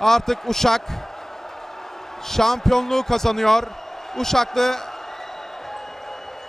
Artık Uşak şampiyonluğu kazanıyor. Uşaklı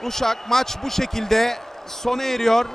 Uşak maç bu şekilde sona eriyor.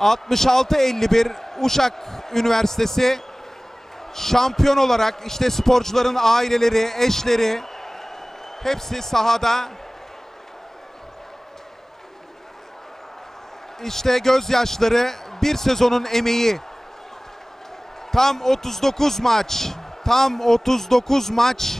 66-51 Uşak Üniversitesi şampiyon olarak işte sporcuların aileleri, eşleri hepsi sahada. İşte gözyaşları, bir sezonun emeği. Tam 39 maç, tam 39 maç.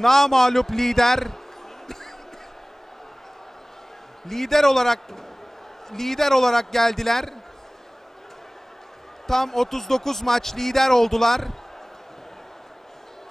Namalup lider. lider olarak lider olarak geldiler. Tam 39 maç lider oldular.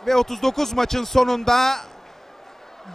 Ve 39 maçın sonunda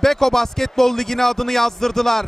Beko Basketbol Ligi'ne adını yazdırdılar.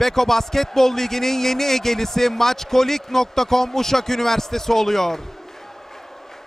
Beko Basketbol Ligi'nin yeni egelisi maçkolik.com Uşak Üniversitesi oluyor.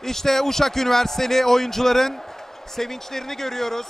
İşte Uşak Üniversiteli oyuncuların sevinçlerini görüyoruz.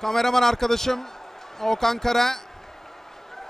Kameraman arkadaşım Okan Kara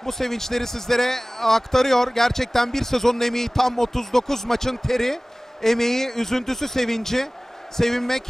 bu sevinçleri sizlere aktarıyor. Gerçekten bir sezonun emeği tam 39 maçın teri, emeği, üzüntüsü, sevinci. Sevinmek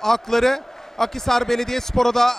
hakları. Akisar Belediyespor'a da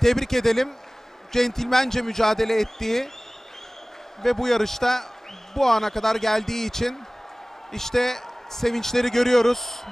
tebrik edelim. Centilmence mücadele ettiği ve bu yarışta bu ana kadar geldiği için işte sevinçleri görüyoruz.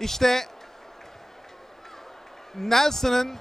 İşte Nelson'ın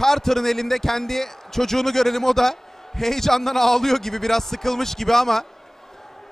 Carter'ın elinde kendi çocuğunu görelim o da heyecandan ağlıyor gibi biraz sıkılmış gibi ama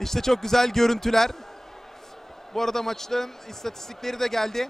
işte çok güzel görüntüler. Bu arada maçların istatistikleri de geldi.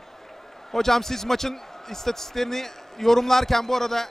Hocam siz maçın istatistiklerini yorumlarken bu arada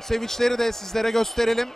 sevinçleri de sizlere gösterelim.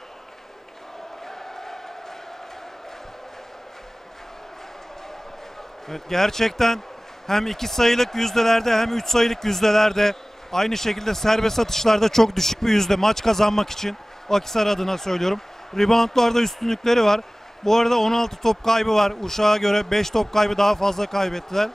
Evet, gerçekten hem iki sayılık yüzdelerde hem üç sayılık yüzdelerde aynı şekilde serbest atışlarda çok düşük bir yüzde maç kazanmak için Akisar adına söylüyorum. Reboundlarda üstünlükleri var. Bu arada 16 top kaybı var. Uşak'a göre 5 top kaybı daha fazla kaybettiler.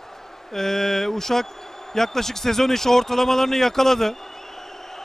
Ee, Uşak yaklaşık sezon içi ortalamalarını yakaladı.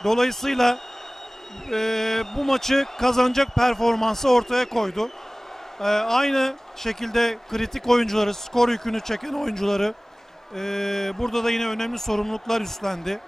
Dolayısıyla e, bu maçı kazanacak performansı ortaya koydu. Ee, aynı şekilde kritik oyuncuları, skor yükünü çeken oyuncuları e, burada da yine önemli sorumluluklar üstlendi.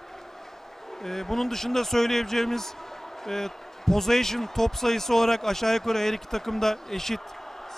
E, bunun dışında söyleyebileceğimiz e, possession top sayısı olarak aşağı yukarı her iki takım da eşit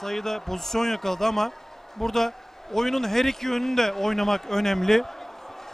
sayıda pozisyon yakaladı ama burada oyunun her iki yönünde oynamak önemli.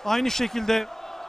Aynı şekilde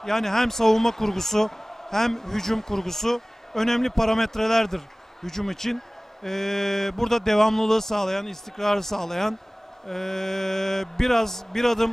yani hem savunma kurgusu hem hücum kurgusu önemli parametrelerdir hücum için. Ee, burada devamlılığı sağlayan, istikrarı sağlayan ee, biraz bir adım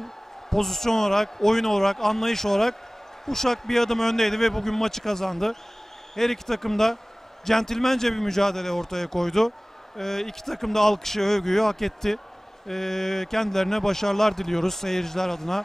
pozisyon olarak, oyun olarak, anlayış olarak Uşak bir adım öndeydi ve bugün maçı kazandı. Her iki takım da centilmence bir mücadele ortaya koydu. Ee, iki takım da alkışı, övgüyü hak etti. Ee, kendilerine başarılar diliyoruz seyirciler adına.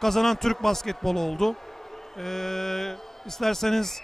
Kazanan Türk basketbolu oldu. Ee, isterseniz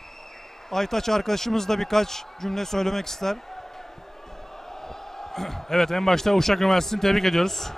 Aytaç arkadaşımız da birkaç cümle söylemek ister. Evet en başta Uşak Üniversitesi'ni tebrik ediyoruz.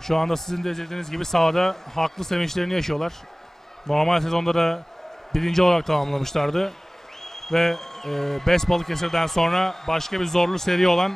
Şu anda sizin de izlediğiniz gibi sahada haklı sevinçlerini yaşıyorlar. Normal sezonda da birinci olarak tamamlamışlardı. Ve e, Best Balıkesir'den sonra başka bir zorlu seri olan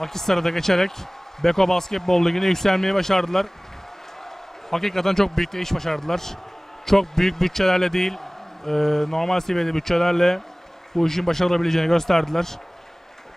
Akisar'a da geçerek Beko Basketbol Ligi'ne yükselmeyi başardılar. Hakikaten çok büyük de iş başardılar. Çok büyük bütçelerle değil, e, normal seviyede bütçelerle bu işin başarılabileceğini gösterdiler.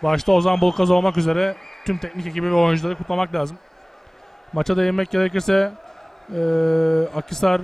Başta Ozan Bulkaz olmak üzere tüm teknik ekibi ve oyuncuları kutlamak lazım. Maça değinmek gerekirse e, Akisar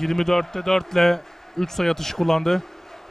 24'te 4 ile 3 sayı atışı kullandı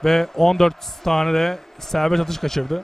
ve 14 tane de serbest atış kaçırdı.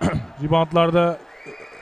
Reboundlarda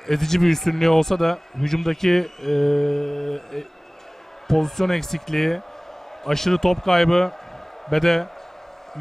edici bir üstünlüğü olsa da hücumdaki e, pozisyon eksikliği, aşırı top kaybı ve de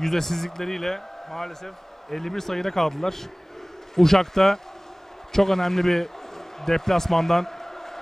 yüzdesizlikleriyle maalesef 51 sayıda kaldılar. Uşak'ta çok önemli bir deplasmandan,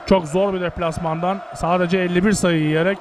çok zor bir deplasmandan sadece 51 sayı yiyerek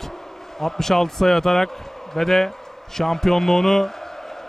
66 sayı atarak ve de şampiyonluğunu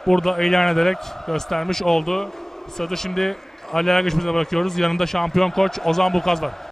burada ilan ederek göstermiş oldu. Sözü şimdi Ali Ergüç bırakıyoruz. Yanında şampiyon koç Ozan Bulkaz var.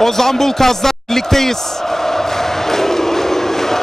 O Zambulkaz'da birlikteyiz.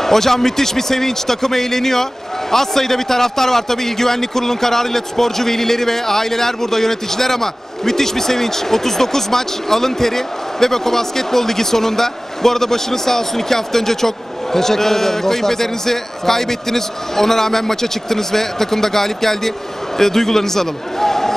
Hocam müthiş bir sevinç. Takım eğleniyor. Az sayıda bir taraftar var tabii İl Güvenlik Kurulu'nun kararıyla sporcu velileri ve aileler burada yöneticiler ama müthiş bir sevinç. 39 maç alın teri ve Beko Basketbol Ligi sonunda. Bu arada başınız sağ olsun iki hafta önce çok Teşekkür e, ederim. kayınpederinizi kaybettiniz. Ona rağmen maça çıktınız ve takımda galip geldi. E, duygularınızı alalım.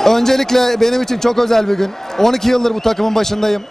Öncelikle benim için çok özel bir gün. 12 yıldır bu takımın başındayım.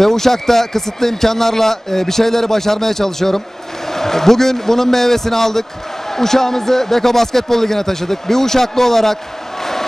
Ve Uşak'ta kısıtlı imkanlarla e, bir şeyleri başarmaya çalışıyorum. Bugün bunun meyvesini aldık. Uşağımızı Beko Basketbol Ligi'ne taşıdık. Bir Uşaklı olarak,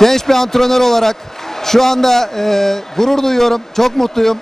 genç bir antrenör olarak şu anda e, gurur duyuyorum. Çok mutluyum.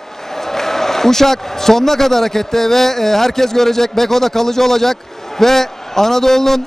Uşak sonuna kadar hak etti ve e, herkes görecek. Beko'da kalıcı olacak ve Anadolu'nun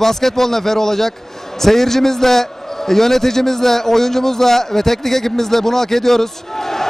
basketbol neferi olacak. Seyircimizle, yöneticimizle, oyuncumuzla ve teknik ekibimizle bunu hak ediyoruz.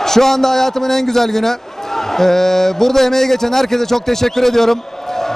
Şu anda hayatımın en güzel günü. E, burada emeği geçen herkese çok teşekkür ediyorum.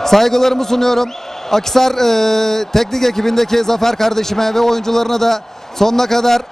Saygılarımı sunuyorum. Akisar e, teknik ekibindeki Zafer kardeşime ve oyuncularına da sonuna kadar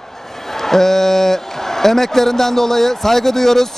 e, emeklerinden dolayı saygı duyuyoruz.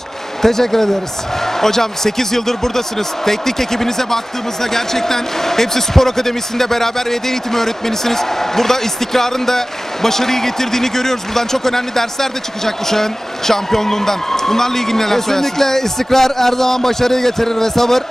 Teşekkür ederiz. Hocam 8 yıldır buradasınız. Teknik ekibinize baktığımızda gerçekten hepsi spor akademisinde beraber beden eğitimi öğretmenisiniz. Burada istikrarın da başarıyı getirdiğini görüyoruz. Buradan çok önemli dersler de çıkacak Uşak'ın şampiyonluğundan. Bunlarla ilgili neler söylersiniz? Kesinlikle istikrar her zaman başarıyı getirir ve sabır.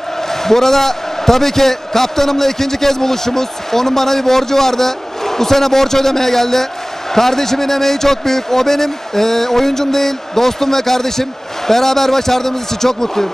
Burada tabii ki kaptanımla ikinci kez buluşumuz. Onun bana bir borcu vardı. Bu sene borç ödemeye geldi. Kardeşimin emeği çok büyük. O benim e, oyuncum değil, dostum ve kardeşim. Beraber başardığımız için çok mutluyum.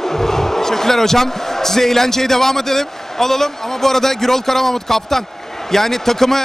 Teşekkürler hocam. Size eğlenceye devam edelim. Alalım ama bu arada Gürol Karamahmut kaptan. Yani takımı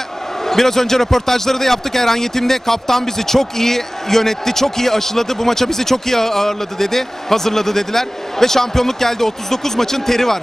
biraz önce röportajları da yaptık Erhan Yetim'de. Kaptan bizi çok iyi yönetti, çok iyi aşıladı. Bu maça bizi çok iyi ağırladı dedi, hazırladı dediler. Ve şampiyonluk geldi. 39 maçın teri var.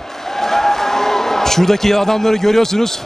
Şuradaki adamları görüyorsunuz.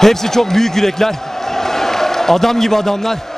Hepsi çok büyük yürekler. Adam gibi adamlar.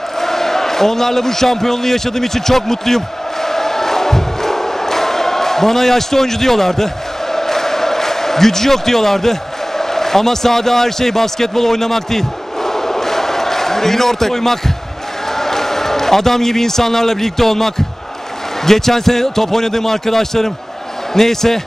Onlarla bu şampiyonluğu yaşadığım için çok mutluyum. Bana yaşlı oyuncu diyorlardı. Gücü yok diyorlardı. Ama sahada her şey basketbol oynamak değil. Yüreğini ortaya Koymak. Adam gibi insanlarla birlikte olmak. Geçen sene top oynadığım arkadaşlarım neyse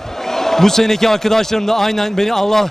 bu seneki arkadaşlarım da aynen beni Allah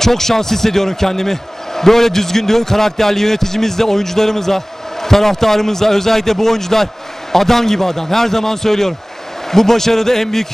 çok şanslı hissediyorum kendimi. Böyle düzgün, karakterli yöneticimizle, oyuncularımızla, taraftarımızla özellikle bu oyuncular adam gibi adam. Her zaman söylüyorum. Bu başarıda en büyük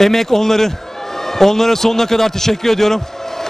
emek onların. Onlara sonuna kadar teşekkür ediyorum.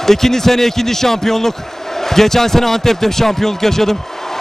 İkinci sene ikinci şampiyonluk. Geçen sene Antep'te şampiyonluk yaşadım.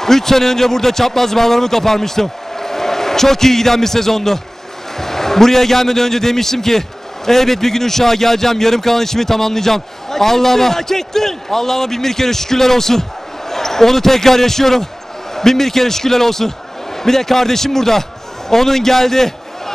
3 sene önce burada çapraz bağlarımı koparmıştım. Çok iyi giden bir sezondu. Buraya gelmeden önce demiştim ki elbet bir gün uçağa geleceğim. Yarım kalan işimi tamamlayacağım. Allah'ıma Allah'ıma bin bir kere şükürler olsun. Onu tekrar yaşıyorum. Bin bir kere şükürler olsun. Bir de kardeşim burada. Onun geldi.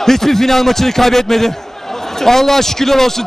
Hiçbir final maçını kaybetmedi. Allah'a şükürler olsun.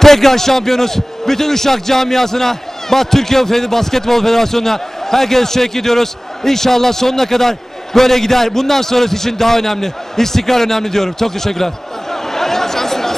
Tekrar şampiyonuz. Bütün Uşak camiasına, Bat Türkiye Basketbol Federasyonu'na herkese teşekkür ediyoruz. İnşallah sonuna kadar böyle gider. Bundan sonrası için daha önemli. İstikrar önemli diyorum. Çok teşekkürler.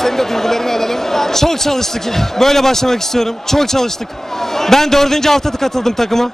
Senin de duygularını alalım. Çok çalıştık. Böyle başlamak istiyorum. Çok çalıştık. Ben dördüncü haftada katıldım takıma.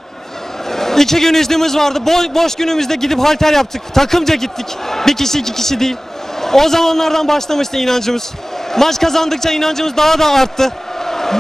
İki gün iznimiz vardı. Bo- boş günümüzde gidip halter yaptık. Takımca gittik. Bir kişi iki kişi değil. O zamanlardan başlamıştı inancımız. Maç kazandıkça inancımız daha da arttı.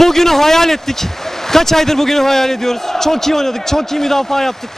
Bugünü hayal ettik. Kaç aydır bugünü hayal ediyoruz. Çok iyi oynadık. Çok iyi müdafaa yaptık.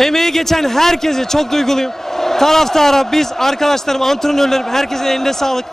Emeği geçen herkese çok duyguluyum. Taraftara, biz, arkadaşlarım, antrenörlerim, herkesin elinde sağlık.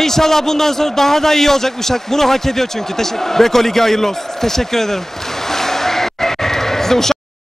İnşallah bundan sonra daha da iyi olacak Uşak. Bunu hak ediyor çünkü. Teşekkür, Beko Ligi hayırlı olsun. teşekkür ederim.